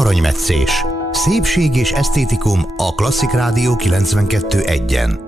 aranymetszés. Szépség és esztétikum a Klasszik Rádió 92.1-en.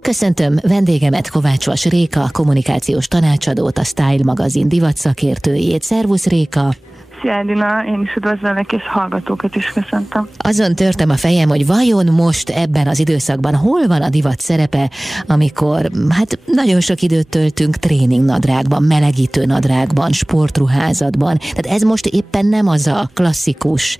Köszöntöm vendégemet Kovács Vas Réka, kommunikációs tanácsadót, a Style magazin divat szakértőjét. Szervusz Réka! Szia Edina, én is üdvözlök, és hallgatókat is köszöntöm. Azon törtem a fejem, hogy vajon most ebben az időszakban hol van a divat szerepe, amikor hát nagyon sok időt töltünk tréningnadrágban, melegítő nadrágban, sportruházatban. Tehát ez most éppen nem az a klasszikus,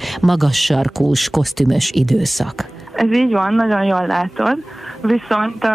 magas sarkús, kosztümös időszak. Ez így van, nagyon jól látod. Viszont uh,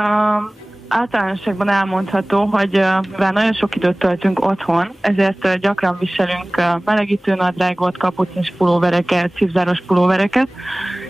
általánosságban elmondható, hogy mivel nagyon sok időt töltünk otthon, ezért gyakran viselünk melegítő nadrágot, kapucnis pulóvereket, cipzáros pulóvereket,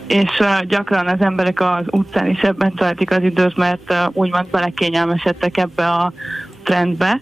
és gyakran az emberek az utcán is ebben töltik az időt, mert úgymond belekényelmesedtek ebbe a trendbe.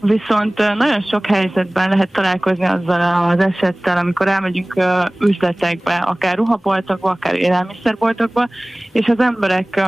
Viszont nagyon sok helyzetben lehet találkozni azzal az esettel, amikor elmegyünk üzletekbe, akár ruhaboltokba, akár élelmiszerboltokba, és az emberek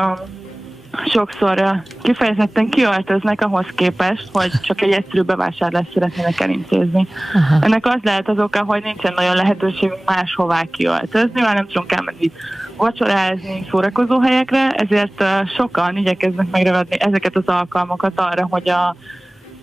sokszor kifejezetten kiöltöznek ahhoz képest, hogy csak egy egyszerű bevásárlást szeretnének elintézni. Aha. Ennek az lehet az oka, hogy nincsen nagyon lehetőségünk máshová kiöltözni, mert nem tudunk elmenni vacsorázni szórakozó helyekre, ezért sokan igyekeznek megragadni ezeket az alkalmakat arra, hogy a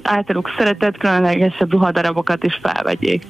általuk szeretett, különlegesebb ruhadarabokat is felvegyék.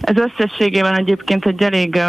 Ez összességében egyébként egy elég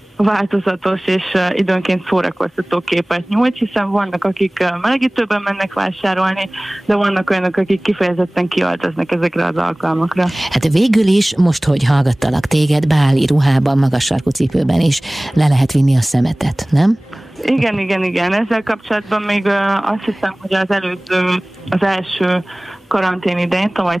változatos és időnként szórakoztató képet nyújt, hiszen vannak, akik melegítőben mennek vásárolni, de vannak olyanok, akik kifejezetten kialtoznak ezekre az alkalmakra. Hát végül is, most, hogy hallgattalak téged, báli ruhában, magas sarkú cipőben is le lehet vinni a szemetet, nem? Igen, igen, igen. Ezzel kapcsolatban még azt hiszem, hogy az előző, az első karantén idején, tavaly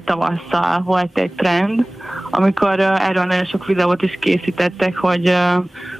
tavasszal volt egy trend, amikor erről nagyon sok videót is készítettek, hogy,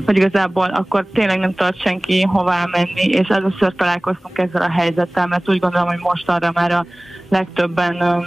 hogy igazából akkor tényleg nem tart senki hová menni, és először találkoztunk ezzel a helyzettel, mert úgy gondolom, hogy most arra már a legtöbben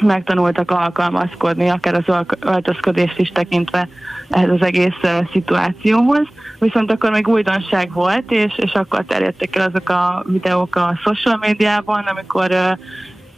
megtanultak alkalmazkodni, akár az öltözködést is tekintve ehhez az egész szituációhoz. Viszont akkor még újdonság volt, és, és akkor terjedtek el azok a videók a social médiában, amikor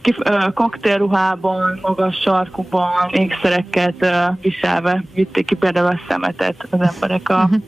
kif, uh, koktélruhában, magas sarkúban, ékszereket uh, viselve vitték ki például a szemetet az emberek a, uh-huh.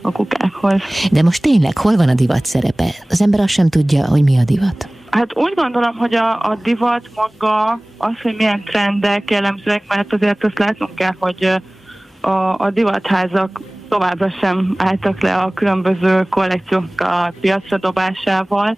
a kukákhoz. De most tényleg hol van a divat szerepe? Az ember azt sem tudja, hogy mi a divat. Hát úgy gondolom, hogy a, a divat maga, az, hogy milyen trendek jellemzőek, mert azért azt látnunk kell, hogy a, a divatházak továbbra sem álltak le a különböző kollekciók a piacra dobásával.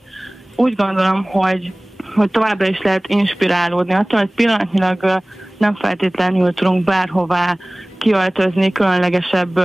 Úgy gondolom, hogy hogy továbbra is lehet inspirálódni. Attól, hogy pillanatnyilag nem feltétlenül tudunk bárhová kiöltözni különlegesebb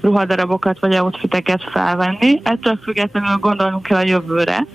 ruhadarabokat vagy outfiteket felvenni. Ettől függetlenül gondolnunk kell a jövőre.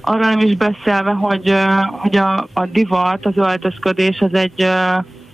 Arra nem is beszélve, hogy, hogy a, a divat, az öltözködés az egy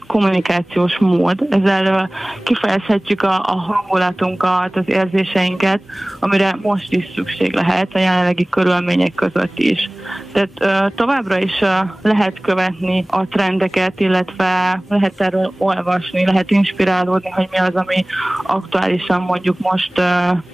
kommunikációs mód. Ezzel kifejezhetjük a, a hangulatunkat, az érzéseinket, amire most is szükség lehet a jelenlegi körülmények között is. Tehát továbbra is lehet követni a trendeket, illetve lehet erről olvasni, lehet inspirálódni, hogy mi az, ami aktuálisan mondjuk most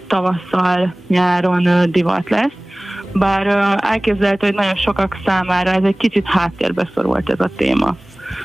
tavasszal, nyáron divat lesz bár elképzelhető, hogy nagyon sokak számára ez egy kicsit háttérbe szorult ez a téma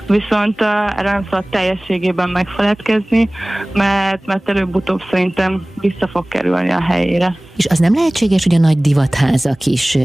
viszont erre nem szabad teljességében megfeledkezni, mert, mert előbb-utóbb szerintem vissza fog kerülni a helyére. És az nem lehetséges, hogy a nagy divatházak is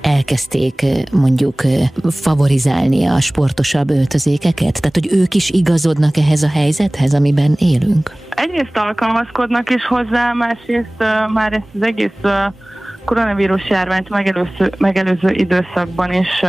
elkezdték mondjuk favorizálni a sportosabb öltözékeket? Tehát, hogy ők is igazodnak ehhez a helyzethez, amiben élünk? Egyrészt alkalmazkodnak is hozzá, másrészt már ezt az egész koronavírus járványt megelőző, megelőző időszakban is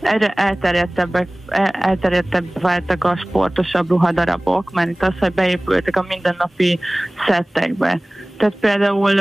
egyre elterjedtebbek, elterjedtebb váltak a sportosabb ruhadarabok, mert itt az, hogy beépültek a mindennapi szettekbe. Tehát például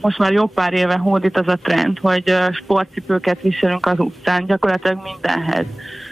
most már jó pár éve hódít az a trend, hogy sportcipőket viselünk az utcán, gyakorlatilag mindenhez.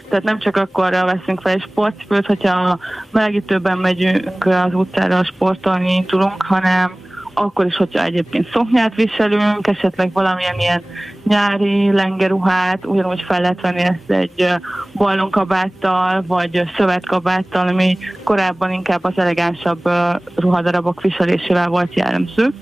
Tehát nem csak akkor veszünk fel egy sportcipőt, hogyha melegítőben megyünk az utcára sportolni indulunk, hanem akkor is, hogyha egyébként szoknyát viselünk, esetleg valamilyen ilyen nyári lengeruhát, ugyanúgy fel lehet venni ezt egy ballonkabáttal, vagy szövetkabáttal, ami korábban inkább az elegánsabb ruhadarabok viselésével volt jellemző.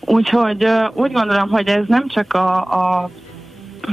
Úgyhogy úgy gondolom, hogy ez nem csak a, a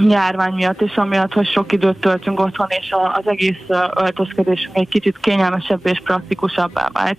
járvány miatt, és amiatt, hogy sok időt töltünk otthon, és az egész öltözködésünk egy kicsit kényelmesebb és praktikusabbá vált,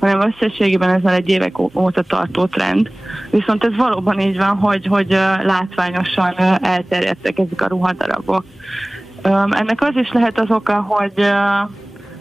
hanem összességében ez már egy évek óta tartó trend. Viszont ez valóban így van, hogy, hogy látványosan elterjedtek ezek a ruhadarabok. Ennek az is lehet az oka, hogy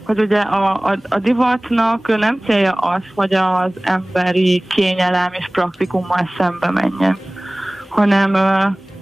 hogy ugye a, a, a divatnak nem célja az, hogy az emberi kényelem és praktikummal szembe menjen, hanem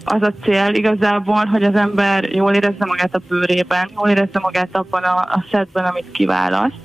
az a cél igazából, hogy az ember jól érezze magát a bőrében, jól érezze magát abban a, a szedben, amit kiválaszt,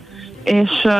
és uh,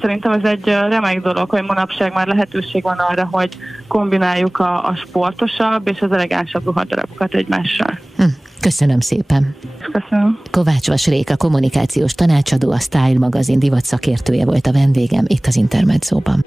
szerintem ez egy remek dolog, hogy manapság már lehetőség van arra, hogy kombináljuk a, a sportosabb és az elegánsabb ruhadarabokat egymással. Hm. Köszönöm szépen. Köszönöm. Kovács Vasréka, kommunikációs tanácsadó, a Style magazin divat szakértője volt a vendégem itt az Intermedzóban.